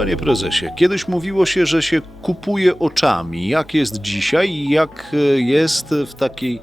Panie prezesie, kiedyś mówiło się, że się kupuje oczami. Jak jest dzisiaj i jak e, jest w takiej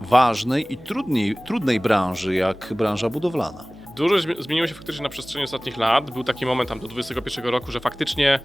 ważnej i trudniej, trudnej branży jak branża budowlana? Dużo zmi- zmieniło się faktycznie na przestrzeni ostatnich lat. Był taki moment tam do 2021 roku, że faktycznie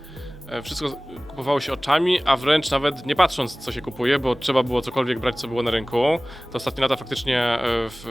e, wszystko kupowało się oczami, a wręcz nawet nie patrząc, co się kupuje, bo trzeba było cokolwiek brać, co było na rynku. To ostatnie lata faktycznie e, w,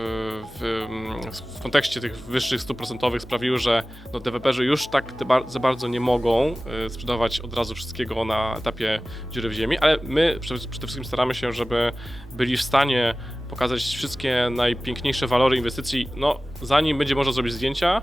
w, w kontekście tych wyższych stóp procentowych sprawiły, że no, deweloperzy już tak za bardzo nie mogą e, sprzedawać od razu wszystkiego na etapie dziury w ziemi, ale my przede wszystkim staramy się, żeby byli w stanie pokazać wszystkie najpiękniejsze walory inwestycji, no zanim będzie można zrobić zdjęcia,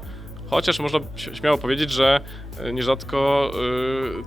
chociaż można śmiało powiedzieć, że e, nierzadko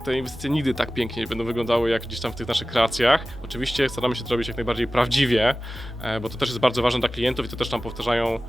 e, te inwestycje nigdy tak pięknie nie będą wyglądały jak gdzieś tam w tych naszych kreacjach. Oczywiście staramy się to robić jak najbardziej prawdziwie, e, bo to też jest bardzo ważne dla klientów i to też nam powtarzają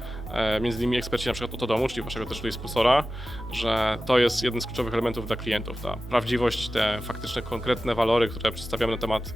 między innymi eksperci na przykład Oto Domu, czyli waszego też tutaj sponsora, że to jest jeden z kluczowych elementów dla klientów, ta prawdziwość, te faktyczne, konkretne walory, które przedstawiamy na temat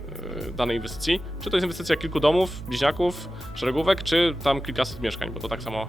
danej inwestycji. Czy to jest inwestycja kilku domów, bliźniaków, szeregówek, czy tam kilkaset mieszkań, bo to tak samo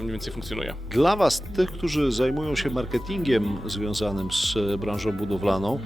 mniej więcej funkcjonuje. Dla Was, tych, którzy zajmują się marketingiem związanym z branżą budowlaną,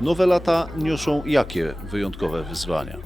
nowe lata niosą jakie wyjątkowe wyzwania?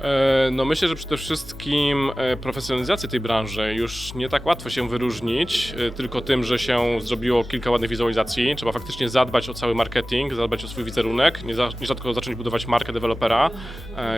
E, No myślę, że przede wszystkim e, profesjonalizacja tej branży już nie tak łatwo się wyróżnić e, tylko tym, że się zrobiło kilka ładnych wizualizacji. Trzeba faktycznie zadbać o cały marketing, zadbać o swój wizerunek, nie za- nierzadko zacząć budować markę dewelopera.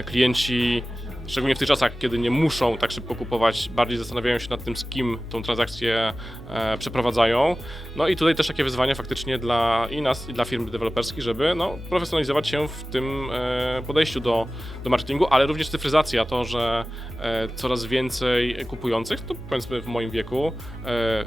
Klienci, szczególnie w tych czasach, kiedy nie muszą tak szybko kupować, bardziej zastanawiają się nad tym, z kim tą transakcję e, przeprowadzają. No i tutaj też takie wyzwanie faktycznie dla i nas, i dla firm deweloperskich, żeby no, profesjonalizować się w tym e, podejściu do, do marketingu, ale również cyfryzacja, to, że e, coraz więcej kupujących, to powiedzmy w moim wieku, e,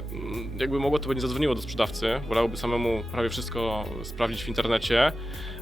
jakby mogło to by nie zadzwoniło do sprzedawcy, wolałoby samemu prawie wszystko sprawdzić w internecie.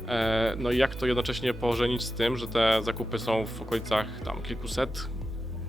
E, no i jak to jednocześnie pożenić z tym, że te zakupy są w okolicach tam kilkuset,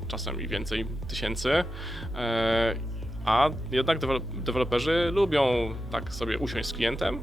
czasem i więcej tysięcy, e, a jednak dewel- deweloperzy lubią tak sobie usiąść z klientem,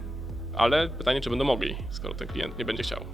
ale pytanie, czy będą mogli, skoro ten klient nie będzie chciał.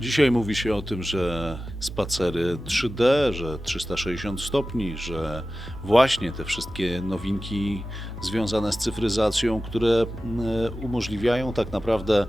Dzisiaj mówi się o tym, że spacery 3D, że 360 stopni, że właśnie te wszystkie nowinki związane z cyfryzacją, które mm, umożliwiają tak naprawdę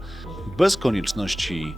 bez konieczności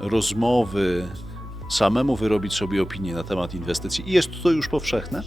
rozmowy, samemu wyrobić sobie opinię na temat inwestycji. I jest to już powszechne?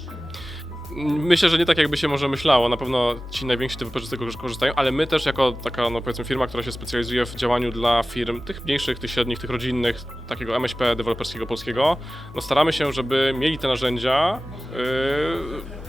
Myślę, że nie tak jakby się może myślało. Na pewno ci najwięksi deweloperzy z tego korzystają, ale my też jako taka, no powiedzmy, firma, która się specjalizuje w działaniu dla firm, tych mniejszych, tych średnich, tych rodzinnych, takiego MŚP deweloperskiego polskiego, no staramy się, żeby mieli te narzędzia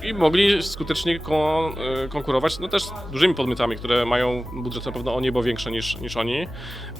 yy, i mogli skutecznie kon, yy, konkurować, no też z dużymi podmiotami, które mają budżet na pewno o niebo większy niż, niż oni.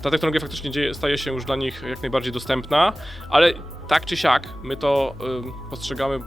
Ta technologia faktycznie dzieje, staje się już dla nich jak najbardziej dostępna, ale tak czy siak my to yy, postrzegamy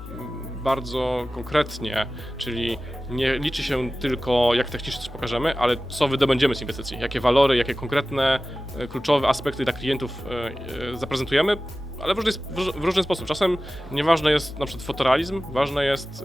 bardzo konkretnie, czyli nie liczy się tylko jak technicznie coś pokażemy, ale co wydobędziemy z inwestycji, jakie walory, jakie konkretne, e, kluczowe aspekty dla klientów e, e, zaprezentujemy, ale w różny, w róż- w różny sposób. Czasem nieważne jest na przykład fotorealizm, ważne jest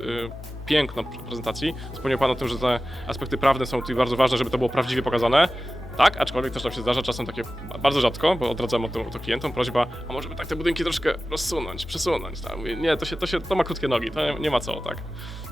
piękno prezentacji. Wspomniał Pan o tym, że te aspekty prawne są tutaj bardzo ważne, żeby to było prawdziwie pokazane. Tak, aczkolwiek też nam się zdarza czasem takie bardzo rzadko, bo odradzamy to, to klientom, prośba, a może by tak te budynki troszkę rozsunąć, przesunąć. Tak? Nie, to, się, to, się, to ma krótkie nogi, to nie, nie ma co, tak.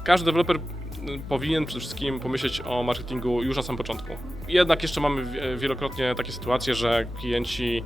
Każdy deweloper powinien przede wszystkim pomyśleć o marketingu już na samym początku. Jednak jeszcze mamy wie- wielokrotnie takie sytuacje, że klienci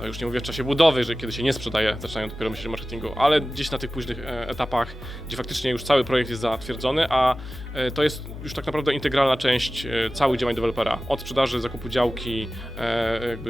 no już nie mówię w czasie budowy, że kiedy się nie sprzedaje, zaczynają dopiero myśleć o marketingu, ale gdzieś na tych późnych e, etapach, gdzie faktycznie już cały projekt jest zatwierdzony, a e, to jest już tak naprawdę integralna część e, całych działań dewelopera. Od sprzedaży, zakupu działki,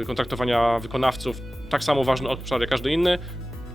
kontraktowania wykonawców, tak samo ważny obszar jak każdy inny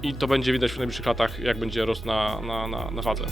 i to będzie widać w najbliższych latach, jak będzie rósł na, na, na, na wadze.